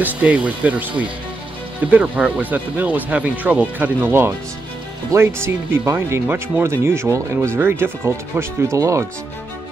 This day was bittersweet. The bitter part was that the mill was having trouble cutting the logs. The blade seemed to be binding much more than usual and was very difficult to push through the logs.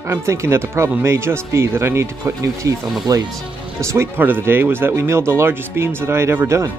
I'm thinking that the problem may just be that I need to put new teeth on the blades. The sweet part of the day was that we milled the largest beams that I had ever done.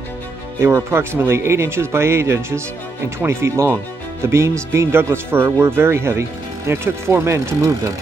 They were approximately 8 inches by 8 inches and 20 feet long. The beams, being Douglas fir, were very heavy, and it took four men to move them.